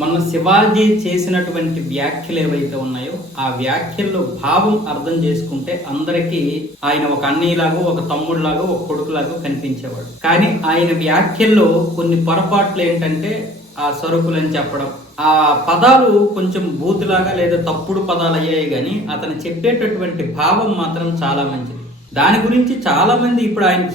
మొన్న శివాజీ చేసినటువంటి వ్యాఖ్యలు ఏవైతే ఉన్నాయో ఆ వ్యాఖ్యల్లో భావం అర్థం చేసుకుంటే అందరికీ ఆయన ఒక అన్నయ్యలాగో ఒక తమ్ముడిలాగో ఒక కొడుకులాగో కనిపించేవాడు. కానీ ఆయన వ్యాఖ్యల్లో కొన్ని పొరపాట్లు ఏంటంటే ఆ సరుకులని చెప్పడం ఆ పదాలు కొంచెం బూతులాగా లేదా తప్పుడు పదాలు అయ్యాయి కానీ అతను చెప్పేటటువంటి భావం మాత్రం చాలా మంచిది. దాని గురించి చాలా మంది ఇప్పుడు ఆయనకు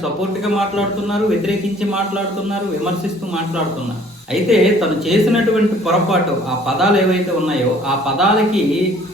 సపోర్ట్గా మాట్లాడుతున్నారు వ్యతిరేకించి మాట్లాడుతున్నారు విమర్శిస్తూ మాట్లాడుతున్నారు. అయితే తను చేసినటువంటి పొరపాటు ఆ పదాలు ఏవైతే ఉన్నాయో ఆ పదాలకి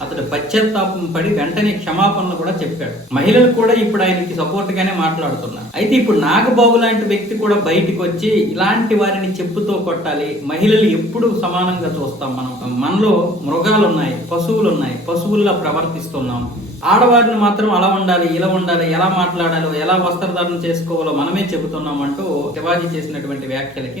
అతడు పశ్చాత్తాపం పడి వెంటనే క్షమాపణలు కూడా చెప్పాడు. మహిళలు కూడా ఇప్పుడు ఆయనకి సపోర్ట్ గానే మాట్లాడుతున్నారు. అయితే ఇప్పుడు నాగబాబు లాంటి వ్యక్తి కూడా బయటకు వచ్చి ఇలాంటి వారిని చెప్పుతో కొట్టాలి. మహిళలు ఎప్పుడు సమానంగా చూస్తాం మనం. మనలో మృగాలు ఉన్నాయి పశువులు ఉన్నాయి పశువుల్లా ప్రవర్తిస్తున్నాం. ఆడవారిని మాత్రం అలా ఉండాలి ఇలా ఉండాలి ఎలా మాట్లాడాలో ఎలా వస్త్రధారణ చేసుకోవాలో మనమే చెబుతున్నాం అంటూ శివాజీ చేసినటువంటి వ్యాఖ్యలకి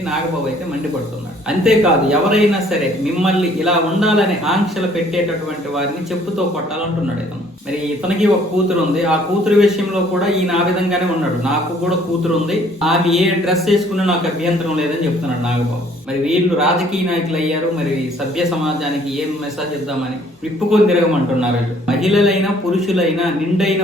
నాగబాబు అయితే మండిపడుతున్నాడు. అంతేకాదు ఎవరైనా సరే మిమ్మల్ని ఇలా ఉండాలని ఆంక్షలు పెట్టేటటువంటి వారిని చెప్పుతో కొట్టాలంటున్నాడు ఇతను. మరి ఇతనికి ఒక కూతురు ఉంది. ఆ కూతురు విషయంలో కూడా ఈయన ఆ విధంగానే ఉన్నాడు. నాకు కూడా కూతురు ఉంది. ఆమె ఏ డ్రెస్ వేసుకున్నా నాకు అభ్యంతరం లేదని చెప్తున్నాడు నాగబాబు. మరి వీళ్ళు రాజకీయ నాయకులు అయ్యారు. మరి సభ్య సమాజానికి ఏం మెసేజ్ ఇద్దామని విప్పుకొని తిరగమంటున్నారు మహిళలైనా పురుషులైనా నిండైన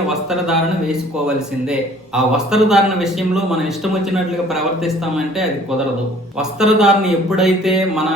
వస్త్రధారణ వేసుకోవాల్సిందే. ఆ వస్త్రధారణ విషయంలో మనం ఇష్టం వచ్చినట్లుగా ప్రవర్తిస్తామంటే అది కుదరదు. వస్త్రధారణ ఎప్పుడైతే మన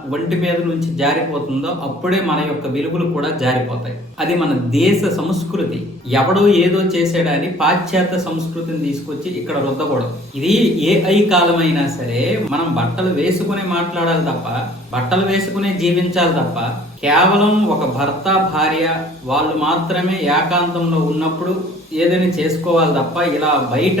ఒంటి మీద నుంచి జారిపోతుందో అప్పుడే మన యొక్క విలువలు కూడా జారిపోతాయి. అది మన దేశ సంస్కృతి. ఎవడో ఏదో చేసాడని పాశ్చాత్య సంస్కృతిని తీసుకొచ్చి ఇక్కడ రుద్దకూడదు. ఇది ఏ ఐ కాలమైనా సరే మనం బట్టలు వేసుకునే మాట్లాడాలి తప్ప బట్టలు వేసుకునే జీవించాలి తప్ప కేవలం ఒక భర్త భార్య వాళ్ళు మాత్రమే ఏకాంతంలో ఉన్నప్పుడు ఏదైనా చేసుకోవాలి తప్ప ఇలా బయట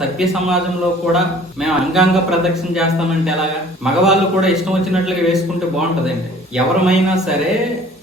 సభ్య సమాజంలో కూడా మేము అంగాంగ ప్రదక్షిణ చేస్తామంటే ఎలాగా? మగవాళ్ళు కూడా ఇష్టం వచ్చినట్లుగా వేసుకుంటే బాగుంటుందండి. ఎవరమైనా సరే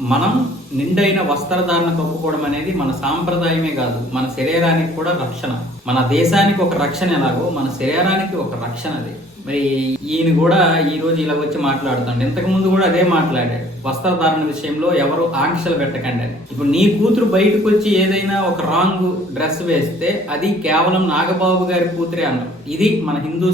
మనం నిండైన వస్త్రధారణ కప్పుకోవడం అనేది మన సాంప్రదాయమే కాదు మన శరీరానికి కూడా రక్షణ. మన దేశానికి ఒక రక్షణ ఎలాగో మన శరీరానికి ఒక రక్షణ అది. మరి ఈయన కూడా ఈరోజు ఇలా వచ్చి మాట్లాడుతాడు. ఇంతకుముందు కూడా అదే మాట్లాడాడు. వస్త్రధారణ విషయంలో ఎవరు ఆంక్షలు పెట్టకండి అని. ఇప్పుడు నీ కూతురు బయటకు వచ్చి ఏదైనా ఒక రాంగ్ డ్రెస్ వేస్తే అది కేవలం నాగబాబు గారి కూతురే అన్నారు. ఇది మన హిందూ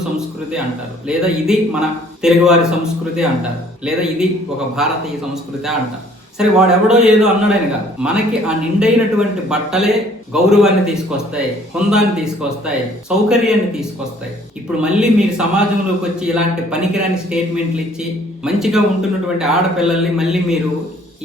సంస్కృతి అంటారు. లేదా ఇది మన తెలుగువారి సంస్కృతి అంటారు. లేదా ఇది ఒక భారతీయ సంస్కృతి అంటారు. సరే వాడెవడో ఏదో అన్నాడని కాదు. మనకి ఆ నిండైనటువంటి బట్టలే గౌరవాన్ని తీసుకొస్తాయి హుందాన్ని తీసుకొస్తాయి సౌకర్యాన్ని తీసుకొస్తాయి. ఇప్పుడు మళ్ళీ మీరు సమాజంలోకి వచ్చి ఇలాంటి పనికిరాని స్టేట్మెంట్లు ఇచ్చి మంచిగా ఉంటున్నటువంటి ఆడపిల్లల్ని మళ్ళీ మీరు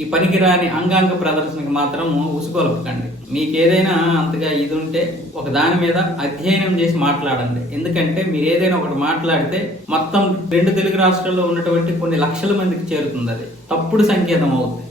ఈ పనికిరాని అంగాంగ ప్రదర్శనకు మాత్రం ఉసుకోలపకండి మీకు ఏదైనా అంతగా ఇది ఉంటే ఒక దాని మీద అధ్యయనం చేసి మాట్లాడండి. ఎందుకంటే మీరు ఏదైనా ఒకటి మాట్లాడితే మొత్తం రెండు తెలుగు రాష్ట్రాల్లో ఉన్నటువంటి కొన్ని లక్షల మందికి చేరుతుంది అది తప్పుడు సంకేతం అవుతుంది